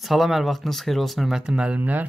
Salam, hər vaxtınız xeyir olsun, hörmətli müəllimlər.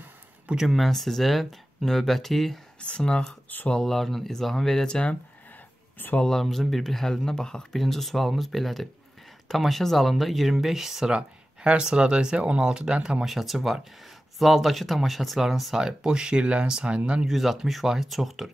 Bu gün mən sizə növbəti sınaq suallarının izahını verəcəm. Suallarımızın bir-bir həllinə baxaq. Birinci sualımız belədir. Tamaşa zalında 25 sıra, hər sırada isə 16 dənə tamaşaçı var. Zaldakı tamaşaçıların sayı boş yerlərin sayından 160 vahid çoxdur.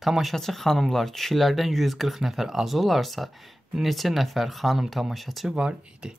Tamaşaçı xanımlar kişilərdən 140 nəfər az olarsa, neçə nəfər xanım tamaşaçı var idi?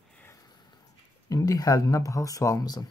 İndi həllinə baxaq sualımızın.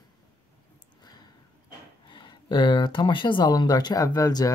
E, tamaşa zalındakı əvvəlcə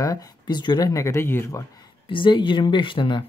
biz görək nə qədər yer var. Bizdə 25 dənə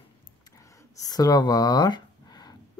sıra var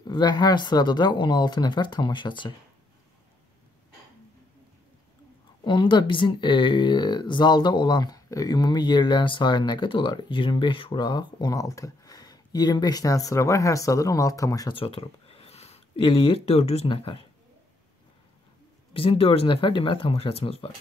və hər sırada da 16 nəfər tamaşaçı. Onda bizim e, zalda olan e, ümumi yerlərin sayı nə qədər olar? 25 vuraq 16. 25 dənə sıra var, hər sırada 16 tamaşaçı oturub. Eləyir 400 nəfər. Bizim 4 nəfər deməli tamaşaçımız var.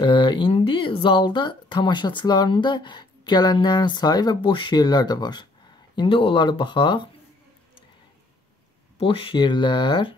E, indi zalda tamaşaçılarında gələnlərin sayı və boş yerlər də var. İndi onları baxaq. Boş yerlər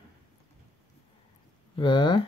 və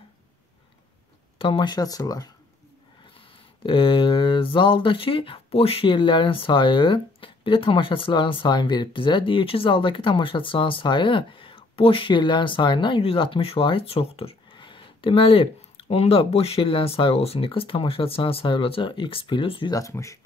tamaşaçılar. E, zaldakı boş yerlərin sayı, bir də tamaşaçıların sayını verib bizə. Deyir ki, zaldakı tamaşaçıların sayı boş yerlərin sayından 160 vahid çoxdur. Deməli, onda boş yerlərin sayı olsun x, tamaşaçının sayı olacaq x plus 160.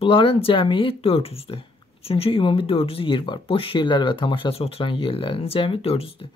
Bunların cəmi 400-dür. Çünki ümumi 400 yer var. Boş yerlər və tamaşaçı oturan yerlərin cəmi 400-dür.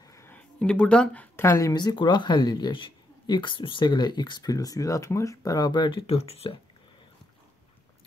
İndi buradan tənliyimizi quraq həll edək. x üstəgələ x plus 160 bərabərdir 400-ə.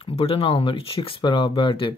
Buradan alınır 2x bərabərdir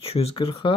240-a,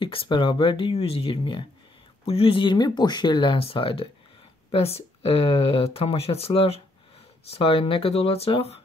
x bərabərdir 120-yə. Bu 120 boş yerlərin sayıdır. Bəs e, tamaşaçılar sayı nə qədər olacaq?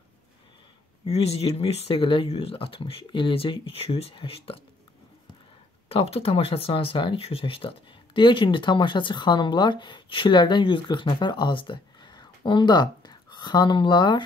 120 üstəgələ 160 eləyəcək 280. Tapdı tamaşaçıların sayını 280. Deyək ki, indi tamaşaçı xanımlar kişilərdən 140 nəfər azdır. Onda xanımlar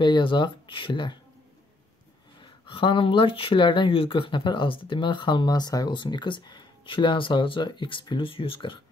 və yazaq kişilər. Xanımlar kişilərdən 140 nəfər azdır. Deməli, xanımların sayı olsun x, kişilərin sayı olacaq x plus 140.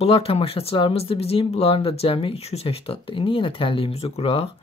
Bunlar tamaşaçılarımızdır bizim. Bunların da cəmi 280-dir. İndi yenə tənliyimizi quraq.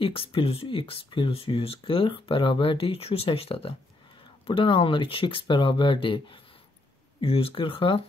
x plus x plus 140 bərabərdir 280-də. Buradan alınır 2x bərabərdir 140-a.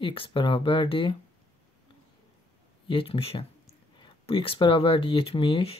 x bərabərdir 70-ə. Bu x bərabərdir 70.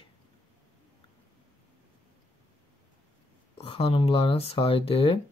Xanımların sayıdır.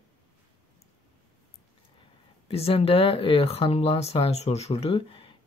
Bizdən də e, xanımların sayını soruşurdu.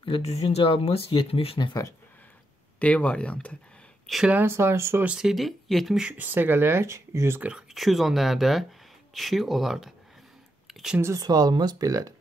Elə düzgün cavabımız 70 nəfər. D variantı. Kişilərin sayını sorsaydı 70 üstə gələk 140. 210 dənə də kişi olardı. İkinci sualımız belədir.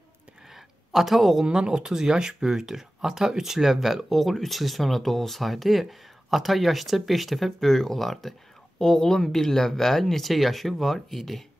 Ata oğlundan 30 yaş böyükdür. Ata 3 il əvvəl, oğul 3 il sonra doğulsaydı, ata yaşca 5 dəfə böyük olardı. Oğlun 1 il əvvəl neçə yaşı var idi?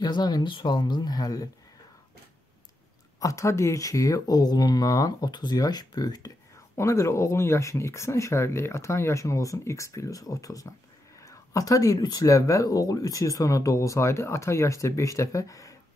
Yazaq indi sualımızın həlli. Ata deyir ki, oğlundan 30 yaş böyükdür. Ona görə oğlun yaşını x-lə işarələyək. Atanın yaşını olsun x plus 30-dan. Ata deyir 3 il əvvəl, oğul 3 il sonra doğulsaydı, ata yaşca 5 dəfə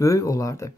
böyük olardı.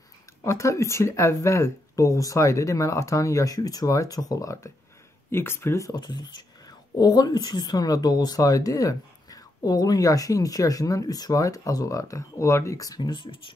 Ata 3 il əvvəl doğulsaydı, deməli atanın yaşı 3 vahid çox olardı. x plus 33. Oğul 3 il sonra doğulsaydı, oğlun yaşı indiki yaşından 3 vahid az olardı. Olardı x minus 3.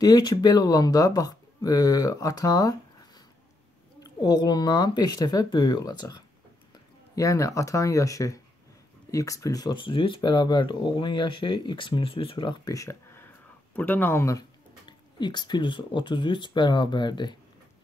Deyir ki, belə olanda bax e, ata oğlundan 5 dəfə böyük olacaq. Yəni atanın yaşı x plus 33 bərabərdir oğlun yaşı x minus 3 vuraq 5-ə. Buradan alınır. x plus 33 bərabərdir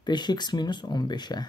5x minus 15-ə.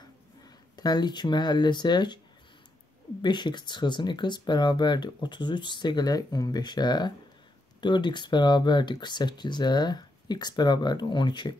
Tənlik kimi həll etsək 5x çıxılsın x bərabərdir 33 üstə gələk 15-ə 4x bərabərdir 48-ə x bərabərdir 12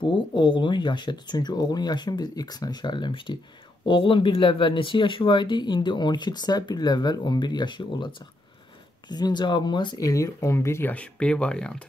bu oğlun yaşıdır. Çünki oğlun yaşını biz x ilə işarələmişdik. Oğlun bir əvvəl neçə yaşı var idi? İndi 12 isə bir il əvvəl 11 yaşı olacaq. Düzgün cavabımız eləyir 11 yaş B variantı.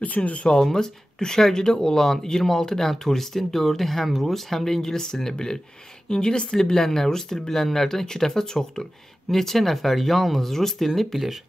Üçüncü sualımız düşərgədə olan 26 dənə turistin 4-ü həm rus, həm də ingilis dilini bilir. İngilis dili bilənlər rus dili bilənlərdən 2 dəfə çoxdur. Neçə nəfər yalnız rus dilini bilir?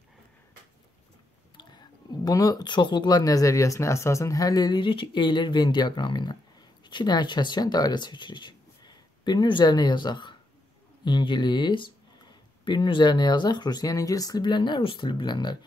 bunu çoxluqlar nəzəriyyəsinə əsasən həll edirik Euler-Venn diaqramı ilə. 2 dənə kəskin dairə çəkirik. Birinin üzərinə yazaq. İngilis. Birinin üzərinə yazaq rus. Yəni ingilis dili bilənlər, rus dili bilənlər.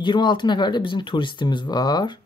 26 nəfər də bizim turistimiz var.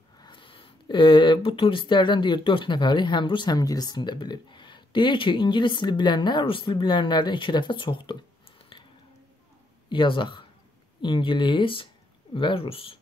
E, bu turistlərdən deyir 4 nəfəri həm rus, həm ingilis dilində bilir. Deyir ki, ingilis dili bilənlər rus dili bilənlərdən 2 dəfə çoxdur. Yazaq. İngilis və rus.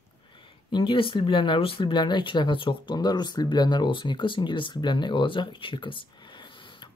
İngilis dil bilənlər, rus dil bilənlər 2 dəfə çoxdur. Onda rus dil bilənlər olsun 2 ingilis dil bilənlər olacaq 2 qız.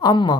Amma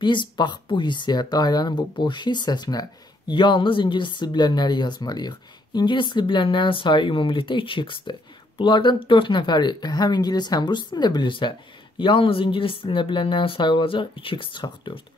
biz bax bu hissəyə, dairənin bu boş hissəsinə yalnız ingilis dil bilənləri yazmalıyıq. İngilis dil bilənlərin sayı ümumilikdə 2x-dir. Bunlardan 4 nəfəri həm ingilis, həm rus dilində bilirsə, yalnız ingilis dilində bilənlərin sayı olacaq 2x çıxaq 4.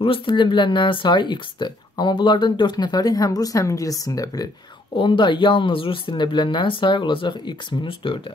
Rus dilində bilənlərin sayı x-dir. Amma bunlardan 4 nəfəri həm rus, həm ingilis dilində bilir. Onda yalnız rus dilində bilənlərin sayı olacaq x-4-ə.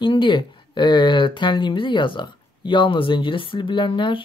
İndi e, tənliyimizi yazaq. Yalnız ingilis dili bilənlər,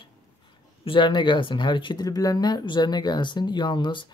üzərinə gəlsin hər iki dili bilənlər, üzərinə gəlsin yalnız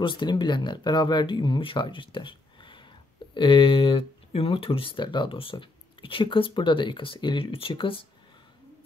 rus dilini bilənlər. Bərabərdir ümumi şagirdlər. E, ümumi turistlər daha doğrusu. 2 qız, burada da 2 qız. Eləyir 3 qız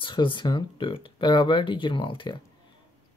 çıxılsın 4. Bərabərdir 26-ya.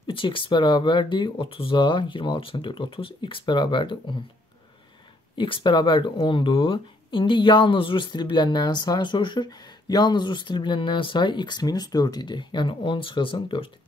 3x bərabərdir 30-a, 26 4, 30. x bərabərdir 10 x bərabərdir 10-dur. İndi yalnız rus dili bilənlərin sayını soruşur. Yalnız rus dili bilənlərin sayı x minus 4 idi. Yəni 10 çıxılsın 4.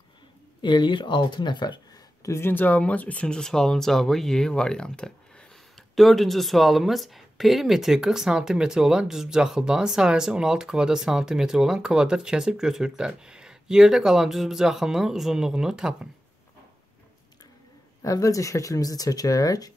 Eləyir 6 nəfər. Düzgün cavabımız 3-cü sualın cavabı Y variantı. 4-cü sualımız perimetri 40 sm olan düzbucaqlıdan sahəsi 16 kvadrat sm olan kvadrat kəsib götürdülər. Yerdə qalan düzbucaqlının uzunluğunu tapın. Əvvəlcə şəklimizi çəkək.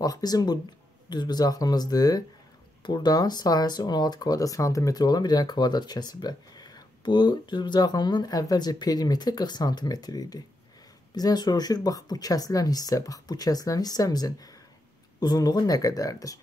Bax, bizim bu düzbucaqlımızdır. Buradan sahəsi 16 kvadrat santimetr olan bir dənə kvadrat kəsiblər. Bu düzbucaqlının əvvəlcə perimetri 40 santimetr idi. Bizdən soruşur, bax bu kəsilən hissə, bax bu kəsilən hissəmizin uzunluğu nə qədərdir?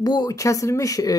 Bu kəsilmiş e,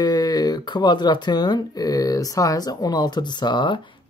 kvadratın e, sahəsi 16-dırsa,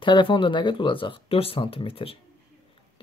tərəfi onda nə qədər olacaq? 4 santimetr.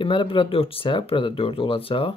Deməli, burada 4 isə, burada 4 olacaq.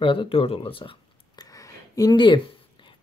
Burada 4 olacaq. İndi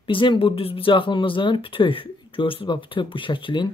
bizim bu düzbucaqlımızın bütöv, görürsünüz bax bütöv bu şəklin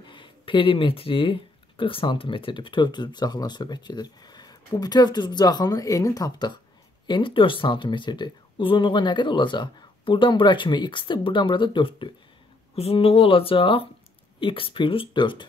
perimetri 40 santimetrdir. Bütöv düzbucaqlığından söhbət gedir. Bu bütöv düzbucaqlığının enini tapdıq. Eni 4 santimetrdir. Uzunluğu nə qədər olacaq? Buradan bura kimi x-dir, buradan burada 4-dür. Uzunluğu olacaq x plus 4.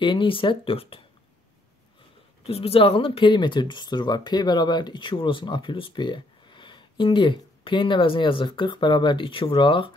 Eni isə 4. Düzbucaqlığının perimetr düsturu var. P bərabərdir 2 vurulsun A plus B-yə. İndi P-nin əvəzinə yazıq 40 bərabərdir 2 vuraq.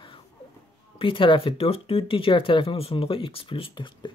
Bir tərəfi 4-dür, digər tərəfin uzunluğu x plus 4-dür.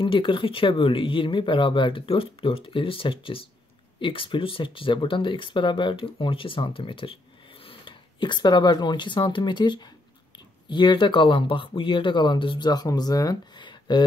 İndi 42-yə bölü 20 bərabərdir 4, 4 edir 8. x plus 8-ə. Buradan da x bərabərdir 12 cm. x bərabərdir 12 cm. Yerdə qalan, bax bu yerdə qalan düzbucaqlımızın e,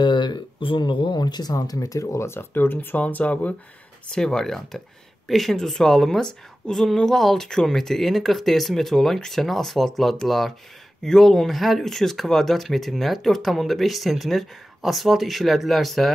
uzunluğu 12 cm olacaq. 4-cü sualın cavabı C variantı. 5-ci sualımız uzunluğu 6 km, eni 40 desimetr olan küçəni asfaltladılar. Yolun hər 300 kvadrat metrinə 4,5 sm asfalt işlədilərsə,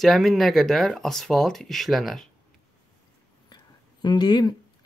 cəmi nə qədər asfalt işlənər? İndi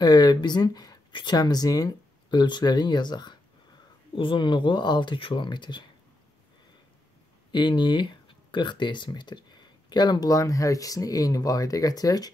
e, bizim küçəmizin ölçülərini yazaq. Uzunluğu 6 km. Eni 40 desimetr. Gəlin bunların hər ikisini eyni vahidə gətirək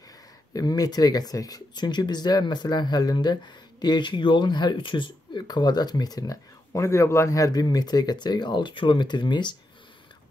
metrə gətirək. Çünki bizdə məsələn həllində deyir ki, yolun hər 300 kvadrat metrinə. Ona görə bunların hər birini metrə gətirək. 6 kilometrimiz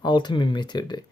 6000 metrdir.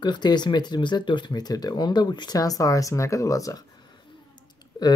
40 desimetrimiz də 4 metrdir. Onda bu küçənin sahəsi nə qədər olacaq? E,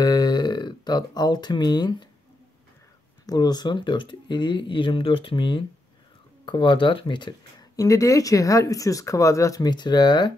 6000 vurulsun 4. Eli 24000 kvadrat metr. İndi deyir ki, hər 300 kvadrat metrə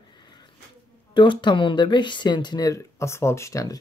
4,5 sentiner asfalt işlənir.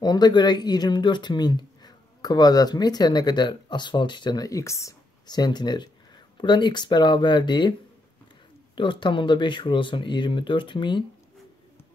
Onda görə 24 min kvadrat metr nə qədər asfalt işlənir? X sentiner. Buradan x bərabərdir. 4,5 vurulsun 24 min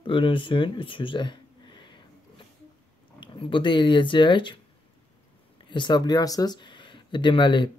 bölünsün 300-ə. Bu da eləyəcək. Hesablayarsınız. E, deməli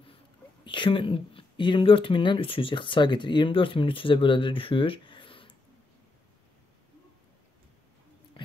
2000, 24 mindən 300 ixtisar gedir. 24 min 300-ə bölədə düşür.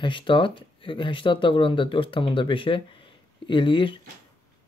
80 80 da vuranda 4,5-ə eləyir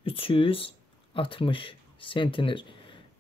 360 sentiner.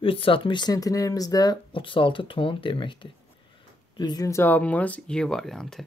360 sentinerimiz də 36 ton deməkdir. Düzgün cavabımız Y variantı.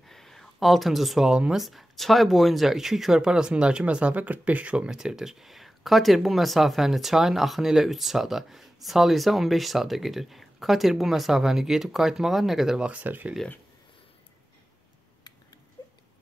6-cı sualımız çay boyunca iki körpü arasındakı məsafə 45 kilometrdir. Kater bu məsafəni çayın axını ilə 3 saata, sal isə 15 saata gedir. Kater bu məsafəni gedib qayıtmağa nə qədər vaxt sərf eləyər?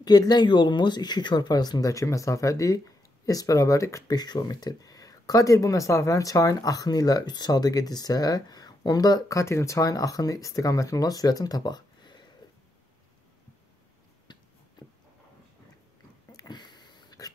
Gedilən yolumuz iki körpü arasındakı məsafədir. S bərabərdir 45 kilometr. Kater bu məsafənin çayın axını ilə 3 saata gedirsə, onda katerin çayın axını istiqamətində olan sürətini tapaq.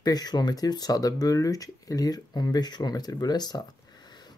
km 3 saata bölürük, eləyir 15 km bölək saat.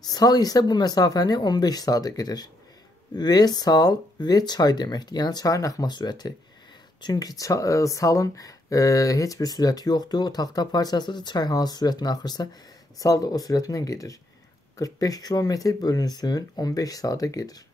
Sal isə bu məsafəni 15 saata gedir. V sal, V çay deməkdir. Yəni çayın axma sürəti. Çünki salın e, heç bir sürəti yoxdur. O taxta parçasıdır. Çay hansı sürətlə axırsa, sal da o sürətlə gedir. 45 km bölünsün 15 saata gedir.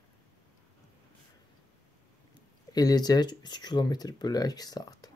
Eləyəcək 3 km bölək saat.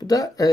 Bu da e,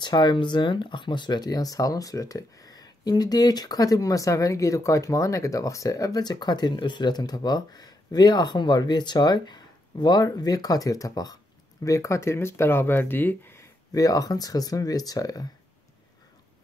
çayımızın axma sürəti, yəni salın sürəti. İndi deyək ki, kater bu məsafəni gedib qayıtmağa nə qədər vaxt sər? Əvvəlcə katerin öz sürətini tapaq. V axın var, V çay var, V kater tapaq. V katerimiz bərabərdir. V axın çıxılsın V çaya.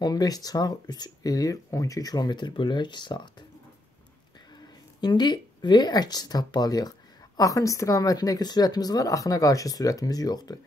15 çarx 3 eləyir 12 km bölək saat. İndi V əksi tapmalıyıq. Axın istiqamətindəki sürətimiz var, axına qarşı sürətimiz yoxdur.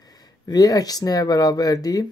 V əksi nəyə bərabərdir?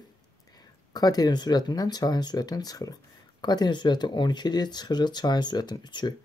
Katerin sürətindən çayın sürətindən çıxırıq. Katerin sürəti 12-dir, çıxırıq çayın sürətinin 3-ü.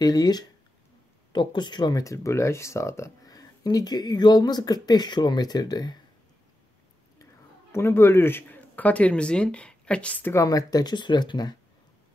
Eləyir 9 km bölək saata. İndi yolumuz 45 kilometrdir. Bunu bölürük katerimizin əks istiqamətdəki sürətinə.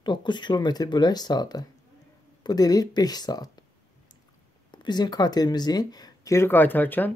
9 km bölək saata. Bu deyir 5 saat. Bu bizim katerimizin geri qaytarkən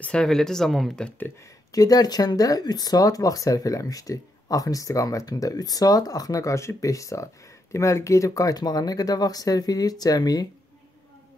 sərf elədiyi zaman müddətdir. Gedərkən də 3 saat vaxt sərf eləmişdi. Axın istiqamətində 3 saat, axına qarşı 5 saat. Deməli, gedib qayıtmağa nə qədər vaxt sərf edir? Cəmi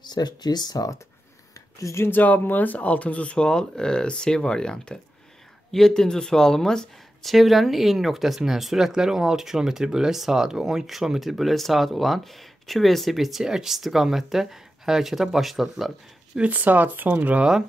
8 saat. Düzgün cavabımız 6-cı sual e, C variantı. 7-ci sualımız çevrənin eyni nöqtəsindən sürətləri 16 km bölək saat və 12 km bölək saat olan iki velosipedçi əks istiqamətdə hərəkətə başladılar. 3 saat sonra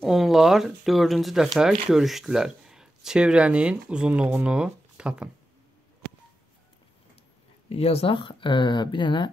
onlar 4-cü dəfə görüşdülər. Çevrənin uzunluğunu tapın. Yazaq, e, bir dənə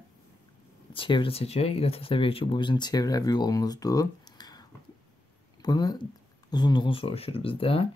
çevrə çəkək. İlə təsəvvür ki, bu bizim çevrəvi yolumuzdur. Bunu uzunluğunu soruşur bizdən.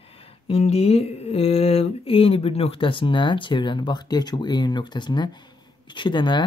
İndi e, eyni bir nöqtəsindən çevrəni, bax deyək ki, bu eyni nöqtəsindən 2 dənə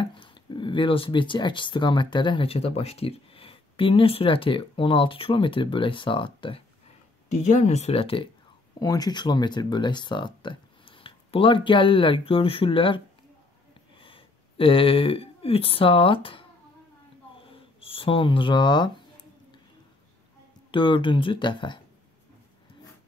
velosipedçi əks istiqamətlərdə hərəkətə başlayır. Birinin sürəti 16 km bölək saatdır. Digərinin sürəti 12 km bölək saatdır. Bunlar gəlirlər, görüşürlər. E, 3 saat Sonra dördüncü dəfə.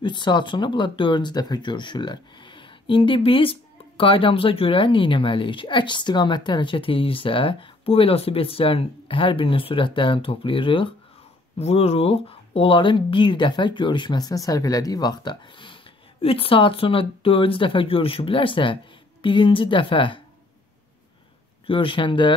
3 saat sonra bunlar dördüncü dəfə görüşürlər. İndi biz qaydamıza görə nə etməliyik? Əks istiqamətdə hərəkət edirsə, bu velosipedçilərin hər birinin sürətlərini toplayırıq, vururuq, onların bir dəfə görüşməsinə sərf elədiyi vaxtda. 3 saat sonra 4-cü dəfə görüşüblərsə, birinci dəfə görüşəndə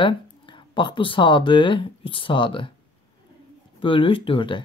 Bax bu saatı 3 saatı. Bölürük 4-ə.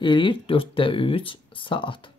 Eləyir 4-də 3 saat.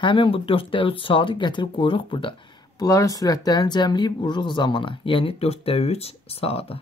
Həmin bu 4-də 3 saatı gətirib qoyuruq burada. Bunların sürətlərini cəmləyib vururuq zamana. Yəni 4-də 3 saata.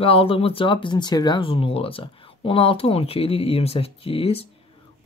Və aldığımız cavab bizim çevrənin uzunluğu olacaq. 16, 12 eləyir 28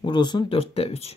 vurulsun 4-də 3.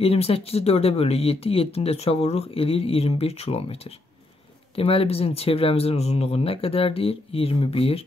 28-i 4-ə bölür 7, 7-ni də 3-ə vururuq eləyir 21 kilometr. Deməli bizim çevrəmizin uzunluğu nə qədərdir? 21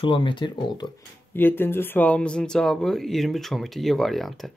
kilometr oldu. 7-ci sualımızın cavabı 20 kilometr Y variantı.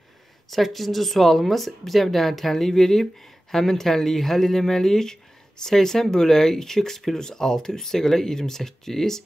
8-ci sualımız bizə bir dənə tənlik verib, həmin tənliyi həll eləməliyik. 80 bölək 2x plus 6 üstə gələk 28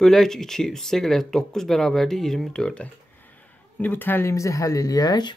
bölək 2 üstə gələk 9 bərabərdir 24-ə. İndi bu tənliyimizi həll eləyək.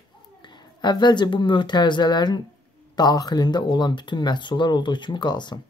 Əvvəlcə bu mötərizələrin daxilində olan bütün məhsullar olduğu kimi qalsın.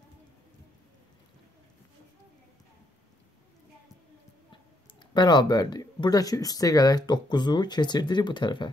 bərabərdir. Buradakı üstə gələk 9-u keçirdirik bu tərəfə.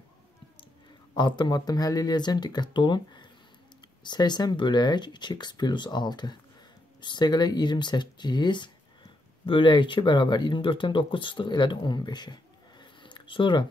Addım-addım həll eləyəcəm, diqqətli olun. 80 bölək 2x plus 6 üstə gələk 28 bölək 2 bərabər 24-dən 9 çıxdıq elədi 15-ə. Sonra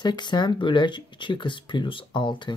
80 bölək 2x plus 6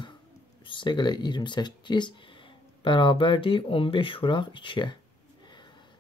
üstə gələk 28 bərabərdir 15 vuraq 2-yə.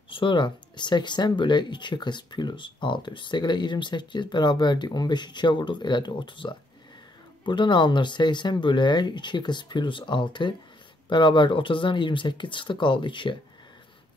Sonra 80 bölək 2x plus 6 üstə gələk 28 bərabərdir 15 2-yə vurduq elədi 30-a. Buradan alınır 80 bölək 2x plus 6 bərabərdir 30-dan 28 çıxdı qaldı 2-yə.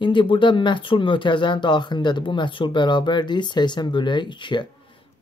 İndi burada məhsul mötərizənin daxilindədir. Bu məhsul bərabərdir 80 bölək 2-yə.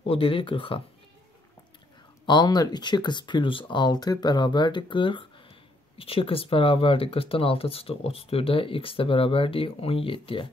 O deyilir 40-a. Alınır 2x plus 6 bərabərdir 40. 2x bərabərdir 40-dan 6 çıxdıq 34-ə. x də bərabərdir 17-yə.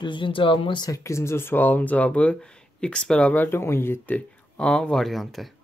Düzgün cavabımız 8-ci sualın cavabı x bərabərdir 17. A variantı.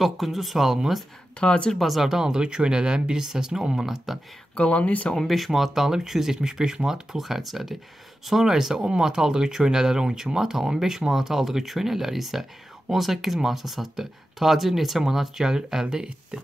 9-cu sualımız tacir bazardan aldığı köynələrin bir hissəsini 10 manatdan, qalanını isə 15 manatdan alıb 275 manat pul xərclədi. Sonra isə 10 manat aldığı köynələri 12 manata, 15 manata aldığı köynələri isə 18 manata satdı. Tacir neçə manat gəlir əldə etdi?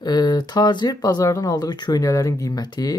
E, tacir bazardan aldığı köynələrin qiyməti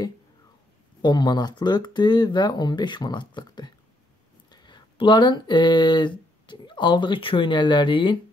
10 manatlıqdır və 15 manatlıqdır. Bunların e, aldığı köynələrin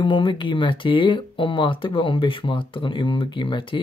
ümumi qiyməti 10 manatlıq və 15 manatlığın ümumi qiyməti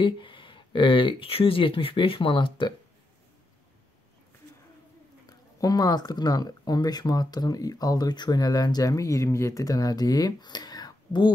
e, 275 manatdır. 10 manatlıqla 15 manatlığın aldığı köynələrin cəmi 27 dənədir. Bu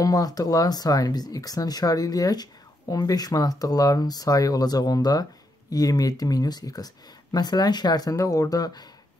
10 manatlıqların sayını biz x-lə işarə eləyək. 15 manatlıqların sayı olacaq onda 27 minus x. Məsələnin şərtində orada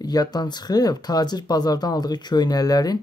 yaddan çıxıb tacir bazardan aldığı köynələrin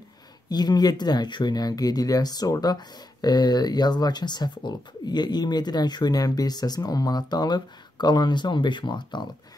27 dənə köynəyin qeyd eləyəsiniz. Orada e, yazılarkən səhv olub. 27 dənə köynəyin bir hissəsini 10 manatdan alıb, qalanını isə 15 manatdan alıb.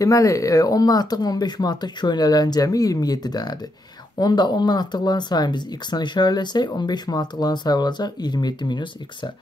Deməli, 10 e, manatlıq, 15 manatlıq köynələrin cəmi 27 dənədir. Onda 10 manatlıqların sayını biz x-dan işarələsək, 15 manatlıqların sayı olacaq 27 minus x-ə.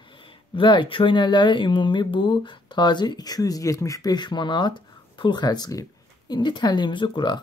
Və köynələrə ümumi bu tacir 275 manat pul xərcləyib. İndi tənliyimizi quraq.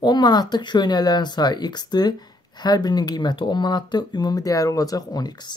10 manatlıq köynələrin sayı x-dır. Hər birinin qiyməti 10 manatdır. Ümumi dəyəri olacaq 10x.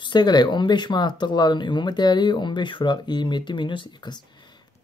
Üstə gələk 15 manatlıqların ümumi dəyəri 15 vuraq 27 minus x.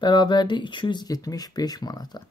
Bərabərdir 275 manata.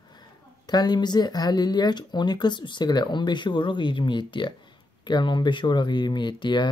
Tənliyimizi həll eləyək. 10x üstə gələk 15-i vururuq 27-yə. Gəlin 15-i vuraq 27-yə.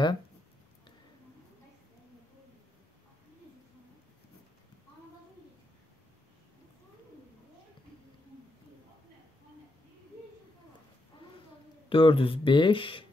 405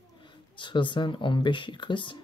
çıxılsın 15x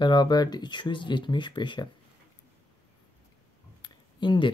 bərabərdir 275-ə. İndi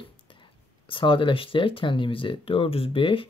sadələşdirək tənliyimizi 405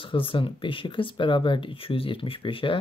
çıxılsın 5x bərabərdir 275-ə.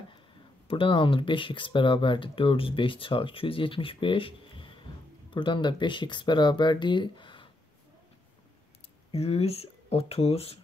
Buradan alınır 5x bərabərdir 405 çıxal 275. Buradan da 5x bərabərdir 130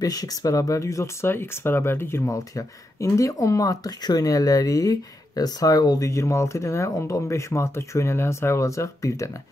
5x bərabər 130-a, x bərabərdir 26-ya. İndi 10 manatlıq köynəkləri e, sayı oldu 26 dənə, onda 15 manatlıq köynəklərin sayı olacaq 1 dənə.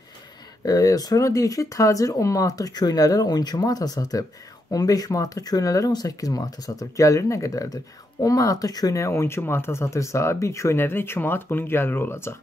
E, sonra deyir ki, tacir 10 manatlıq köynəkləri 12 manata satıb, 15 manatlıq köynəkləri 18 manata satıb. Gəliri nə qədərdir? 10 manatlıq köynəyi 12 manata satırsa, bir köynəkdən 2 manat bunun gəliri olacaq.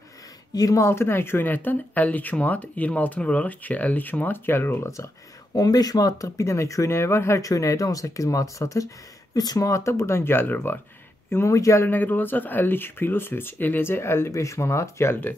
26 dənə köynəkdən 52 manat, 26-nı vuraraq 2, 52 manat gəlir olacaq. 15 manatlıq bir dənə köynəyi var. Hər köynəyi də 18 manat satır. 3 manat da buradan gəlir var. Ümumi gəlir nə qədər olacaq? 52 plus 3. Eləyəcək 55 manat gəldi.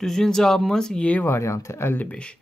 Düzgün cavabımız Y variantı 55.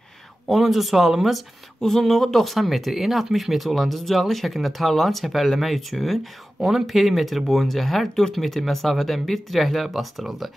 10-cu sualımız uzunluğu 90 metr, eni 60 metr olan düzcaqlı şəklində tarlanı çəpərləmək üçün onun perimetri boyunca hər 4 metr məsafədən bir dirəklər bastırıldı.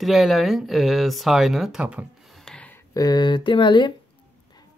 Dirəklərin e, sayını tapın. E, deməli,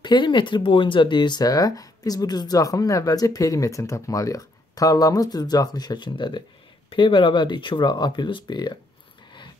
Perimetr boyunca deyirsə, biz bu düzbucaqlının əvvəlcə perimetrini tapmalıyıq. Tarlamız düzbucaqlı şəklindədir. P bərabərdir 2 vuraq A plus B-yə.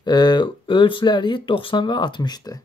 Ölçüləri 90 və 60-dır.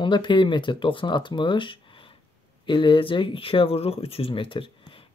Onda perimetr 90-60 eləyəcək 2-yə vururuq 300 metr.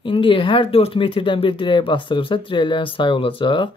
İndi hər 4 metrdən bir dirəyə bastırırsa, dirəklərin sayı olacaq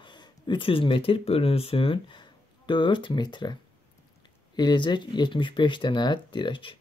300 metr bölünsün 4 metrə. Eləyəcək 75 dənə dirək.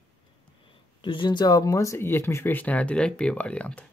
Düzgün cavabımız 75 dənə dirək B variantı.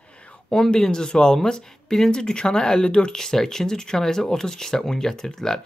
11-ci sualımız birinci dükana 54 kisə, ikinci dükana isə 30 kisə un gətirdilər.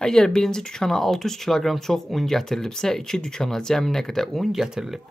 Əgər birinci dükana 600 kiloqram çox un gətirilibsə, iki dükana cəmi nə qədər un gətirilib?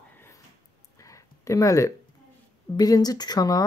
Deməli, birinci dükana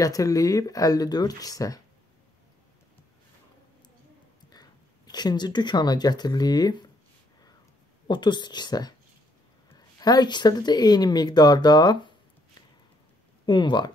gətirilib 54 kisə. İkinci dükana gətirilib 30 kisə. Hər ikisində də eyni miqdarda un var.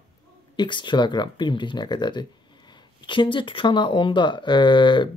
X kiloqram, bilmirik nə qədərdir. İkinci tükana onda e,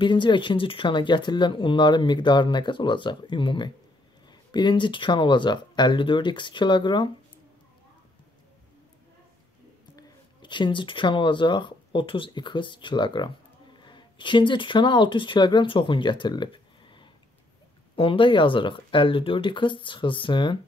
birinci və ikinci tükana gətirilən unların miqdarı nə qədər olacaq ümumi? Birinci tükan olacaq 54x kiloqram. İkinci tükan olacaq 30x kiloqram. İkinci tükana 600 kiloqram çoxun gətirilib. Onda yazırıq 54x çıxılsın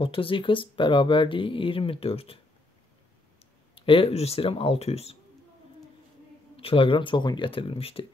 30x bərabərdir 24. E, üzr istəyirəm 600 kiloqram çoxun gətirilmişdi.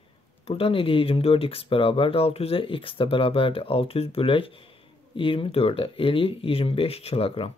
Buradan eləyir 24x bərabərdir 600-ə, x də bərabərdir 600 bölək 24-ə, eləyir 25 kiloqram.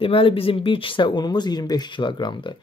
Deməli, bizim bir kisə unumuz 25 kiloqramdır.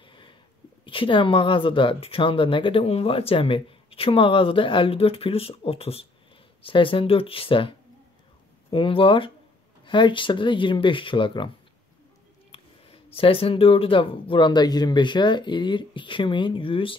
2 dənə mağazada, dükanda nə qədər un var cəmi? 2 mağazada 54 plus 30. 84 kisə un var. Hər kisədə də 25 kiloqram. 84-ü də vuranda 25-ə eləyir 2100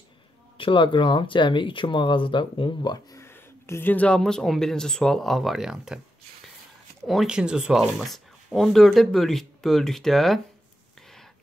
kiloqram cəmi 2 mağazada un var. Düzgün cavabımız 11-ci sual A variantı. 12-ci sualımız. 14-ə bölük, böldükdə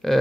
e,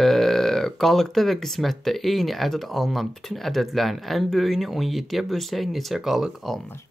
qalıqda və qismətdə eyni ədəd alınan bütün ədədlərin ən böyüyünü 17-yə bölsək neçə qalıq alınır?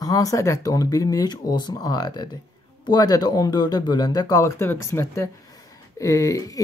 Hansı ədəddə onu bilmirik, olsun A ədədi. Bu ədədi 14-ə böləndə qalıqda və qismətdə e,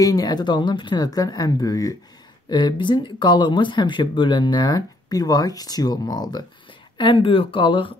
eyni ədəd alınan bütün ədədlərin ən böyüyü. E, bizim qalığımız həmişə böləndən bir vahid kiçik olmalıdır. Ən böyük qalıq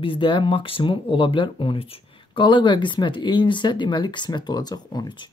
bizdə maksimum ola bilər 13. Qalıq və qismət eynisə, deməli qismət olacaq 13.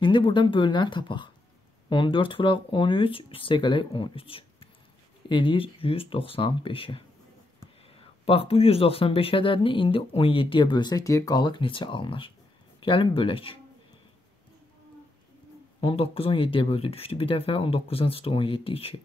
İndi buradan bölünəni tapaq. 14 vuraq 13, üstə gələk 13 eləyir 195-ə. Bax, bu 195 ədədini indi 17-yə bölsək, deyir, qalıq neçə alınır? Gəlin bölək. 19 17-yə böldü, düşdü bir dəfə, 19-dan çıxdı 17, 2.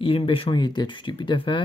25 17-yə düşdü bir dəfə,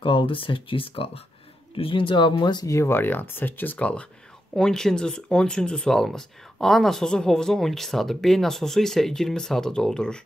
qaldı 8 qalıq. Düzgün cavabımız Y variantı, 8 qalıq. 12-ci 13-cü sualımız. A nasosu hovuza 12 saatı, B nasosu isə 20 saata doldurur.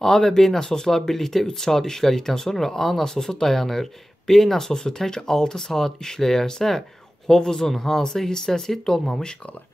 A və B nasoslar birlikdə 3 saat işlədikdən sonra A nasosu dayanır. B nasosu tək 6 saat işləyərsə, hovuzun hansı hissəsi dolmamış qalar?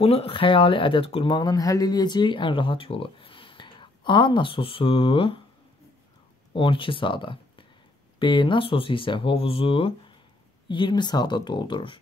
Bunu xəyali ədəd qurmaqla həll eləyəcəyik ən rahat yolu. A nasosu 12 saata. B nasosu isə hovuzu 20 saata doldurur.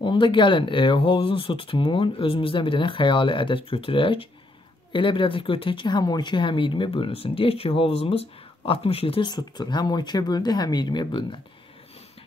Onda gəlin e, hovuzun su tutumun özümüzdən bir dənə xəyali ədəd götürək. Elə bir ədəd götürək ki, həm 12, həm 20-yə bölünsün. Deyək ki, hovuzumuz 60 litr su tutur. Həm 12-yə bölündü, həm 20-yə bölünən.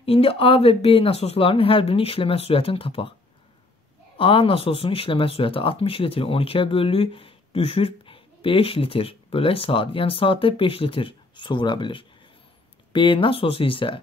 İndi A və B nasoslarının hər birinin işləmə sürətini tapaq. A nasosunun işləmə sürəti 60 litr 12-yə bölünür, düşür 5 litr bölək saat. Yəni saatda 5 litr su vura bilir. B nasosu isə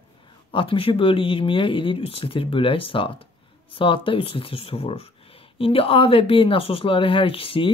60-ı bölü 20-yə eləyir 3 litr bölək saat. Saatda 3 litr su vurur. İndi A və B nasosları hər ikisi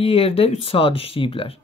bir yerdə 3 saat işləyiblər.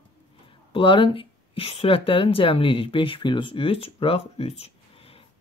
Bunların iş sürətlərini cəmləyirik. 5 plus 3, bıraq 3.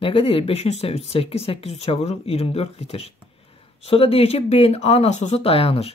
Nə qədər? 5-in üstünə 3, 8, 8 3-ə vururuq 24 litr. Sonra deyir ki, B-nin A nasosu dayanır.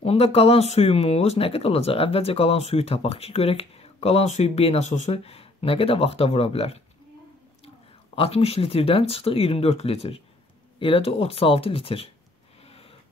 Onda qalan suyumuz nə qədər olacaq? Əvvəlcə qalan suyu tapaq ki, görək qalan suyu B nasosu nə qədər vaxta vura bilər. 60 litrdən çıxdıq 24 litr. Elə də 36 litr.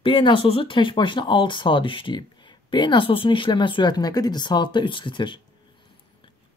B nasosu tək başına 6 saat işləyib. B nasosunun işləmə sürəti nə qədərdir? Saatda 3 litr.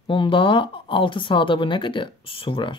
Onda 6 saata bu nə qədər su vurar?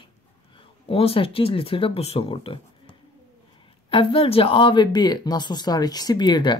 18 litr də bu su vurdu. Əvvəlcə A və B nasosları ikisi bir yerdə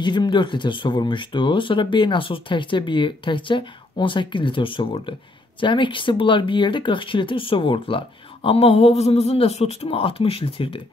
24 litr su vurmuşdu. Sonra B nasos təkcə bir təkcə 18 litr su vurdu. Cəmi ikisi bunlar bir yerdə 42 litr su vurdular. Amma hovuzumuzun da su tutumu 60 litrdir.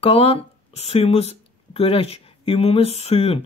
Qalan suyumuz görək ümumi suyun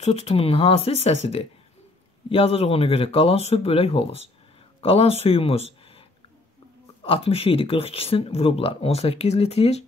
su tutumunun hansı hissəsidir? Yazırıq ona görə qalan su bölək hovuz. Qalan suyumuz 60 idi. 42-sini vurublar. 18 litr.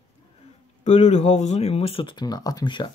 Bölürük hovuzun ümumi su tutumuna 60-a.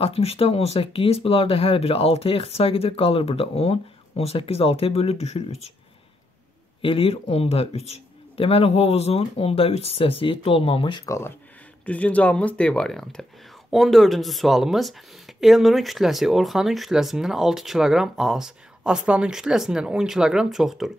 60-da 18. Bunlar da hər biri 6-ya ixtisar edir. Qalır burada 10. 18 6-ya bölür, düşür 3. Eləyir 10-da 3. Deməli, hovuzun 10-da 3 hissəsi dolmamış qalar. Düzgün cavabımız D variantı. 14-cü sualımız. Elnurun kütləsi Orxanın kütləsindən 6 kiloqram az. Aslanın kütləsindən 10 kiloqram çoxdur.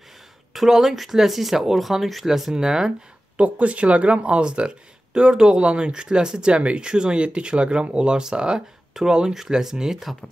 Turalın kütləsi isə Orxanın kütləsindən 9 kiloqram azdır. 4 oğlanın kütləsi cəmi 217 kiloqram olarsa, Turalın kütləsini tapın.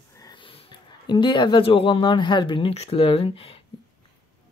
İndi əvvəlcə oğlanların hər birinin kütlələrini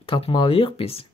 tapmalıyıq biz.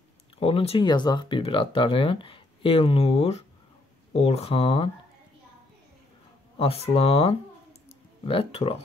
Onun üçün yazaq bir-bir adların. Elnur, Orxan, Aslan və Tural.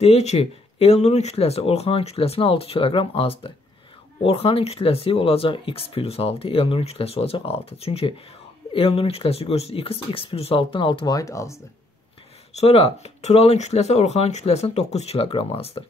Deyir ki, Elnurun kütləsi Orxanın kütləsindən 6 kiloqram azdır. Orxanın kütləsi olacaq x plus 6, Elnurun kütləsi olacaq 6. Çünki Elnurun kütləsi görürsünüz x, x plus 6-dan 6 vahid azdır. Sonra Turalın kütləsi Orxanın kütləsindən 9 kiloqram azdır.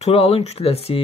Turalın kütləsi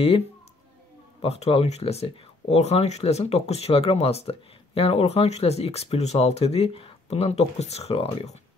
bax Turalın kütləsi Orxanın kütləsindən 9 kiloqram azdır. Yəni Orxanın kütləsi x plus 6 idi. Bundan 9 çıxır alıyıq.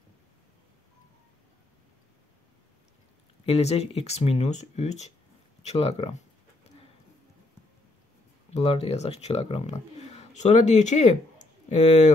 Eləcək x minus 3 kiloqram. Bunlar da yazaq kiloqramdan. Sonra deyir ki, e,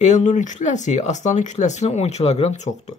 Elnurun kütləsi Aslanın kütləsindən 10 kiloqram çoxdur.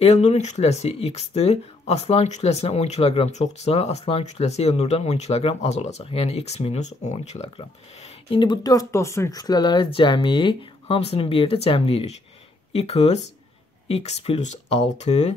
Elnurun kütləsi x-dir. Aslanın kütləsindən 10 kiloqram çoxdursa, Aslanın kütləsi Elnurdan 10 kiloqram az olacaq. Yəni x minus 10 kiloqram. İndi bu 4 dostun kütlələri cəmi hamısını bir yerdə cəmləyirik. x x plus 6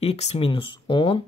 x minus 10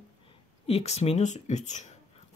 x minus 3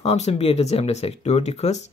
hamısını bir yerdə cəmləsək 4x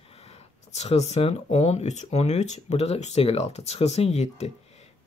çıxılsın 13 13 burada da üstə gəl 6 çıxılsın 7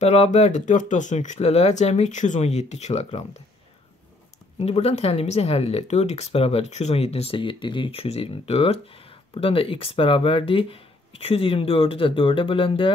bərabərdir 4 dostun kütlələri cəmi 217 kiloqramdır. İndi buradan tənlimizi həll elə. 4x bərabərdir 217-ni isə 7 eləyir 224. Buradan da x bərabərdir 224-ü də 4-ə böləndə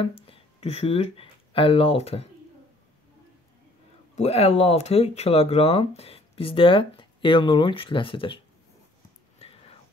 düşür 56. Bu 56 kiloqram bizdə Elnurun kütləsidir.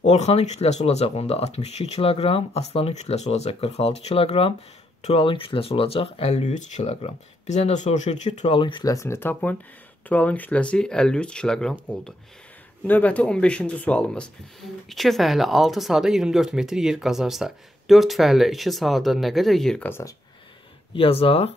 Orxanın kütləsi olacaq onda 62 kiloqram, Aslanın kütləsi olacaq 46 kiloqram, Turalın kütləsi olacaq 53 kiloqram. Bizdən də soruşur ki, Turalın kütləsini tapın. Turalın kütləsi 53 kiloqram oldu. Növbəti 15-ci sualımız. 2 fəhlə 6 saata 24 metr yer qazarsa, 4 fəhlə 2 saata nə qədər yer qazar? Yazaq.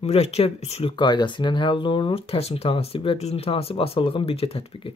Mürəkkəb üçlük qaydası ilə həll olunur. Tərs mütənasib və düz mütənasib asıllığın birgə tətbiqi.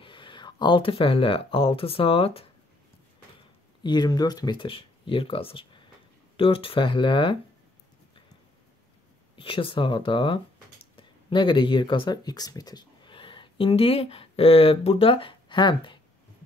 6 fəhlə 6 saat 24 metr yer qazır. 4 fəhlə 2 saata nə qədər yer qazar? X metr. İndi e, burada həm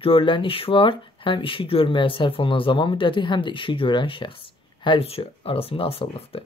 görülən iş var, həm işi görməyə sərf olunan zaman müddəti, həm də işi görən şəxs. Hər üçü arasında asılılıqdır.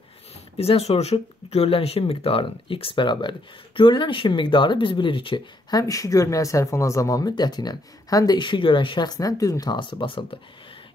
Bizdən soruşub görülən işin miqdarını. X bərabərdir. Görülən işin miqdarı biz bilirik ki, həm işi görməyə sərf olunan zaman müddəti ilə, həm də işi görən şəxslə düz mütənasib asıldı.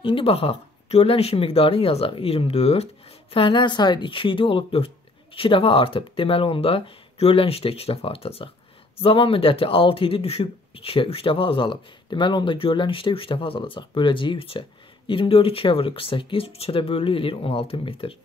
İndi baxaq. Görülən işin miqdarını yazaq. 24. Fəhlərin sayı 2 idi, olub 4 2 dəfə artıb. Deməli onda görülən iş də 2 dəfə artacaq. Zaman müddəti 6 idi, düşüb 2-yə, 3 dəfə azalıb. Deməli onda görülən iş də 3 dəfə azalacaq. Böləcəyi 3-ə. 24-ü 2-yə vurur 48, 3-ə də bölünür eləyir 16 metr.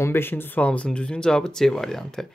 15-ci sualımızın düzgün cavabı C variantı.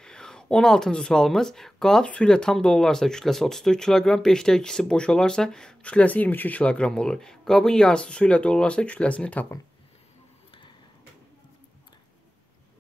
16-cı sualımız qab su ilə tam dolularsa kütləsi 34 kiloqram, 5də 2-si boş olarsa kütləsi 22 kiloqram olur. Qabın yarısı su ilə dolularsa kütləsini tapın.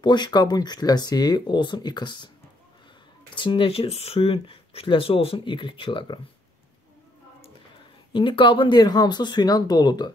Boş qabın kütləsi olsun x. İçindəki suyun kütləsi olsun y kiloqram. İndi qabın deyir hamısı su ilə doludur.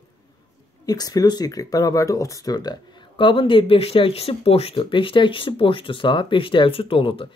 x plus y bərabərdir 34-ə. Qabın deyir 5də 2-si boşdur. 5də 2-si boşdursa, 5də 3-ü doludur.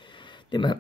Deməli,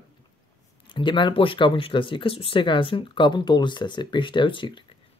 deməli boş qabın kütləsi x üstə gəlsin qabın dolu hissəsi 5də 3 y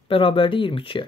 bərabərdir 22-yə.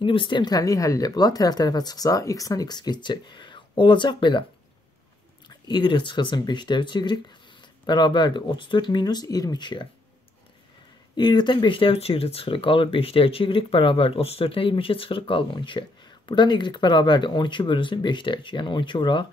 İndi bu sistem tənliyi həll edir. Bunlar tərəf-tərəfə çıxsa x-dən x keçəcək. Olacaq belə y çıxılsın 5də 3y bərabərdir 34 minus 22-yə. Y-dən 5də 3 y çıxırıq, qalır 5də 2 y bərabərdir 34-dən 22 çıxırıq, qalır 12-yə. Buradan y bərabərdir 12 bölünsün 5də 2, yəni 12 vuraq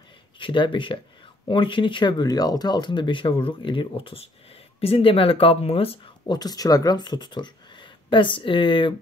2də 5-ə. 12-ni 2-yə bölüyük 6, 6-nı da 5-ə vururuq, eləyir 30. Bizim deməli qabımız 30 kiloqram su tutur. Bəs e,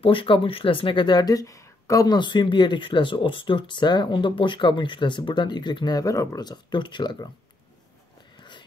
boş qabın kütləsi nə qədərdir? Qabla suyun bir yerdə kütləsi 34 isə, onda boş qabın kütləsi buradan y nəyə bərabər olacaq? 4 kiloqram.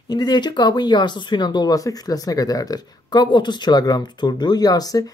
İndi deyək ki, qabın yarısı su ilə dolursa kütləsi nə qədərdir? Qab 30 kiloqram tuturdu, yarısı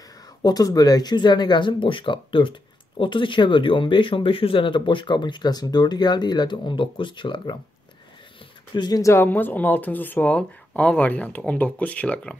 30 bölü 2, üzərinə gəlsin boş qab 4. 32-yə böldük 15, 15 üzərinə də boş qabın kütləsinin 4-ü gəldi, elədi 19 kiloqram. Düzgün cavabımız 16-cı sual A variantı 19 kiloqram.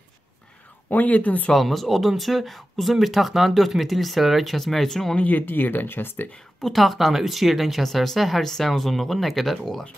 17-ci sualımız odunçu uzun bir taxtanı 4 metr hissələrə kəsmək üçün onu 7 yerdən kəsdi. Bu taxtanı 3 yerdən kəsərsə hər hissənin uzunluğu nə qədər olar?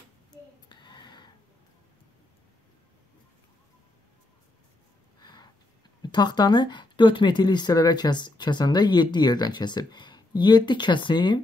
Taxtanı 4 metrli hissələrə kəs kəsəndə 7 yerdən kəsir. 7 kəsim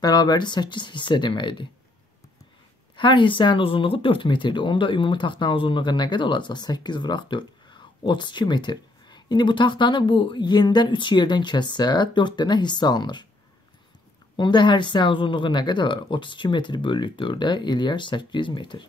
bərabərdir 8 hissə deməkdir. Hər hissənin uzunluğu 4 metrdir. Onda ümumi taxtanın uzunluğu nə qədər olacaq? 8 vuraq 4. 32 metr. İndi bu taxtanı bu yenidən 3 yerdən kəssə 4 dənə hissə alınır. Onda hər hissənin uzunluğu nə qədər var? 32 metr bölü 4-ə eləyər 8 metr.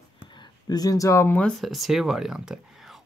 Düzgün cavabımız C variantı.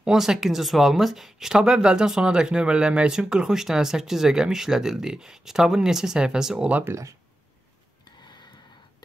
18-ci sualımız kitabı əvvəldən sonadək nömrələmək üçün 43 dənə 8 rəqəmi işlədildi. Kitabın neçə səhifəsi ola bilər?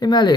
Deməli,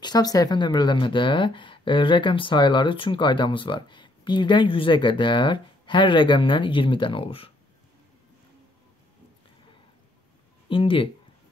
kitab səhifə nömrələmədə e, rəqəm sayıları üçün qaydamız var. 1-dən 100-ə qədər hər rəqəmdən 20 dənə olur. İndi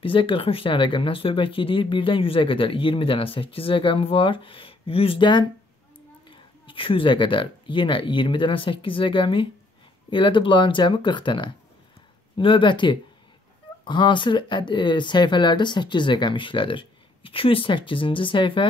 bizə 43 dənə rəqəmdən söhbət gedir. 1-dən 100-ə qədər 20 dənə 8 rəqəmi var. 100-dən 200-ə qədər yenə 20 dənə 8 rəqəmi, elədi bunların cəmi 40 dənə. Növbəti hansı e, səhifələrdə 8 rəqəm işlədir? 208-ci səhifə,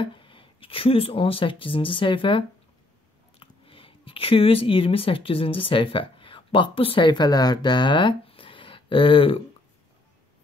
218-ci səhifə, 228-ci səhifə. Bax bu səhifələrdə e,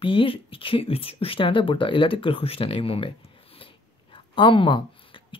1, 2, 3, 3 dənə də burada, elədi 43 dənə ümumi. Amma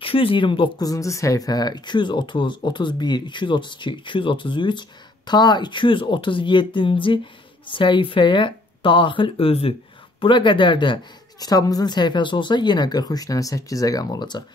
229-cu səhifə, 230, 31, 232, 233 ta 237-ci səhifəyə daxil özü. Bura qədər də kitabımızın səhifəsi olsa yenə 43 dənə 8 rəqəmi olacaq.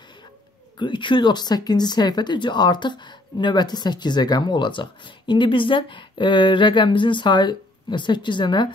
238-ci səhifədə artıq növbəti 8 rəqəmi olacaq. İndi bizdən e, rəqəmimizin sayı 8 dənə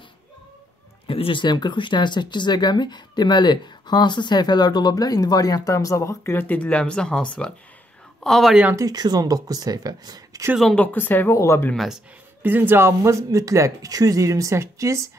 üzr istəyirəm 43 dənə 8 rəqəmi deməli hansı səhifələrdə ola bilər? İndi variantlarımıza baxaq, görək dediklərimizdə hansı var. A variantı 219 səhifə. 219 səhifə ola bilməz. Bizim cavabımız mütləq 228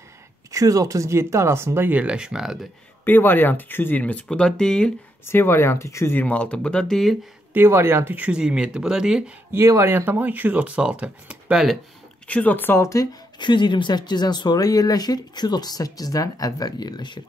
237 arasında yerləşməlidir. B variantı 223 bu da deyil. C variantı 226 bu da deyil. D variantı 227 bu da deyil. Y variantına baxın 236. Bəli. 236 228-dən sonra yerləşir, 238-dən əvvəl yerləşir.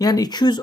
Yəni 200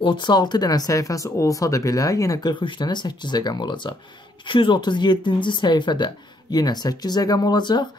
36 dənə səhifəsi olsa da belə, yenə 43 dənə 8 rəqəm olacaq. 237-ci səhifədə yenə 8 rəqəm olacaq.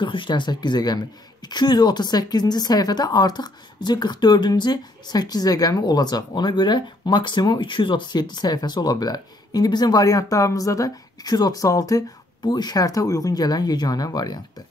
43 dənə 8 rəqəmi. 238-ci səhifədə artıq 44-cü 8 rəqəmi olacaq. Ona görə maksimum 237 səhifəsi ola bilər. İndi bizim variantlarımızda da 236 bu şərtə uyğun gələn yeganə variantdır.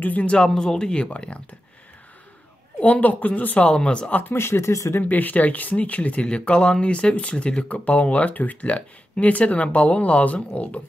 Düzgün cavabımız oldu Y variantı. 19-cu sualımız 60 litr südün 5də 2-sini 2 litrlik, qalanını isə 3 litrlik balonlara tökdülər. Neçə dənə balon lazım oldu?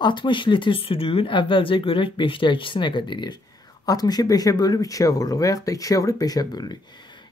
60 litr südün əvvəlcə görək 5də 2-si nə qədər edir? 60-ı 5-ə bölüb 2-yə vururuq və yaxud da 2-yə vurub 5-ə bölürük.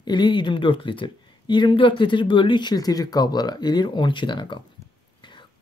Eləyir 24 litr. 24 litr bölü 2 litrlik qablara eləyir 12 dənə qab.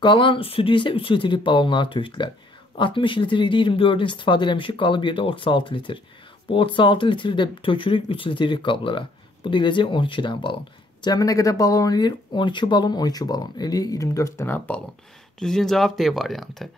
Qalan südü isə 3 litrlik balonlara tökdülər. 60 litr idi, 24-dən istifadə eləmişik, qalıb yerdə 36 litr. Bu 36 litri də tökürük 3 litrlik qablara. Bu da eləcək 12 dənə balon. Cəmi nə qədər balon eləyir? 12 balon, 12 balon. Eləyir 24 dənə balon. Düzgün cavab D variantı.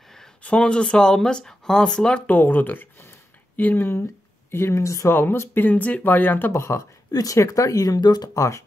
Sonuncu sualımız hansılar doğrudur? 20 20-ci sualımız birinci varianta baxaq. 3 hektar 24 ar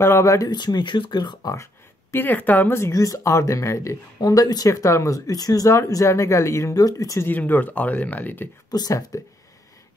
bərabərdir 3240 ar. 1 hektarımız 100 ar deməkdir. Onda 3 hektarımız 300 ar, üzərinə gəlir 24, 324 ar deməlidir. Bu səhvdir.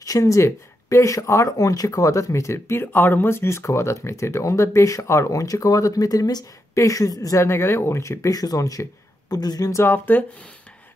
İkinci, 5 ar 12 kvadrat metr. Bir arımız 100 kvadrat metrdir. Onda 5 ar 12 kvadrat metrimiz 500 üzərinə gələk 12. 512. Bu düzgün cavabdır.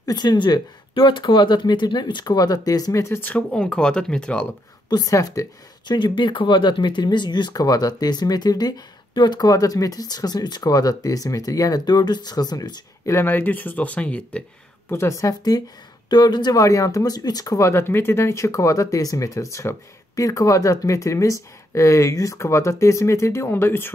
Üçüncü, 4 kvadrat metrdən 3 kvadrat desimetr çıxıb 10 kvadrat metr alıb. Bu səhvdir. Çünki 1 kvadrat metrimiz 100 kvadrat desimetrdir. 4 kvadrat metr çıxılsın 3 kvadrat desimetr. Yəni 400 çıxılsın 3. Eləməlidir 397. Bu da səhvdir. Dördüncü variantımız 3 kvadrat metrdən 2 kvadrat desimetr çıxıb. 1 kvadrat metrimiz e, 100 kvadrat desimetrdir. Onda 3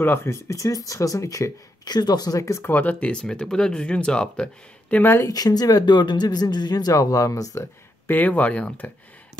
vuraq 100. 300 çıxılsın 2. 298 kvadrat desimetr. Bu da düzgün cavabdır. Deməli, ikinci və dördüncü bizim düzgün cavablarımızdır. B variantı.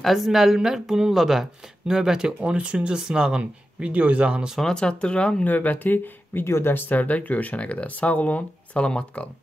Əziz müəllimlər, bununla da növbəti 13-cü sınağın video izahını sona çatdırıram. Növbəti video dərslərdə görüşənə qədər. Sağ olun, salamat qalın.